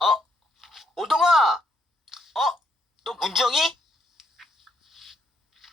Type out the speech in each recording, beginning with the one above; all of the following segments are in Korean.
어? 오동아! 어? 너 문정이?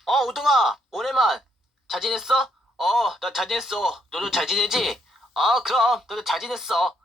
어, 오동아! 오랜만! 잘 지냈어? 어, 나 잘 지냈어. 너도 잘 지내지? 아, 그럼. 너도 잘 지냈어.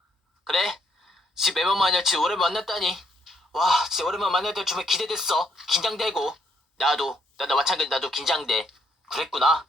그래. 지 매번 만나 지 오랜만 만났다니. 와, 진짜 오랜만 만날 때 정말 기대됐어. 긴장되고. 나도, 나도 마찬가지 나도 긴장돼. 그랬구나.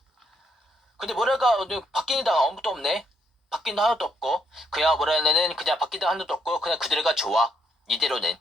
근데 뭐랄까, 오늘 바뀐 이가 아무것도 없네. 바뀐 거 하나도 없고. 그야 뭐라는 그냥 바뀐 거 하나도 없고, 그냥 그대로가 좋아. 이대로는.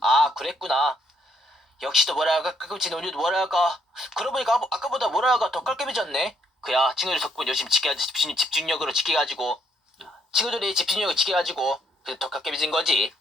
아, 그랬구나. 역시 또 뭐랄까, 가끔씩 오늘도 뭐랄까. 그러고 보니까 아까- 아까보다 뭐랄까 더 깔끔해졌네. 그야, 친구들 덕분에 열심히 집중, 집중력으로 지켜가지고, 친구들이 집중력을 지켜가지고, 그래서 더 깔끔해진 거지.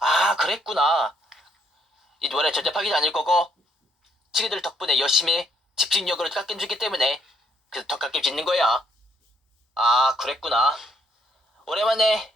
아, 그랬구나. 이 노래 절대 파기도 아닐 거고, 친구들 덕분에 열심히 집중력으로 깎여주기 때문에, 그래서 더 깎여지는 거야. 아, 그랬구나. 오랜만에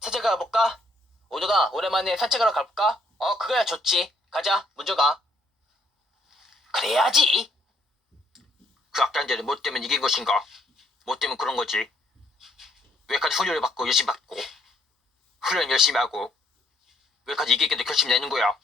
산책하러 가볼까? 오두가 오랜만에 산책하러 가볼까? 어, 그거야 좋지. 가자, 먼저 가. 그래야지. 그 악당들이 뭐 때문에 이긴 것인가? 뭐 때문에 그런 거지? 왜까지 훈련을 받고 열심히 받고 훈련 열심히 하고 왜까지 이기겠다 결심 내는 거야?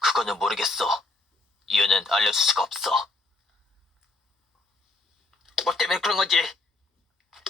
그거는 모르겠어. 이유는 알려줄 수가 없어. 뭐 때문에 그런 건지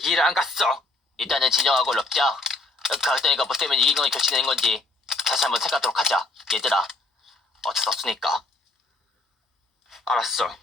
이해를 안 갔어. 일단은 진정하고 럽자. 가을때니까 뭐 때문에 이긴 건 결심되는 건지 다시 한번 생각하도록 하자. 얘들아, 어쩔 수 없으니까. 알았어.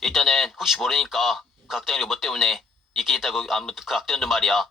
일단은 혹시 모르니까 그 악당이 뭐 때문에 이기겠다고 아무튼 그 악당도 말이야.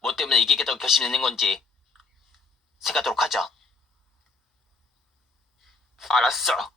뭐 때문에 이기겠다고 결심내는 건지 생각하도록 하자. 알았어.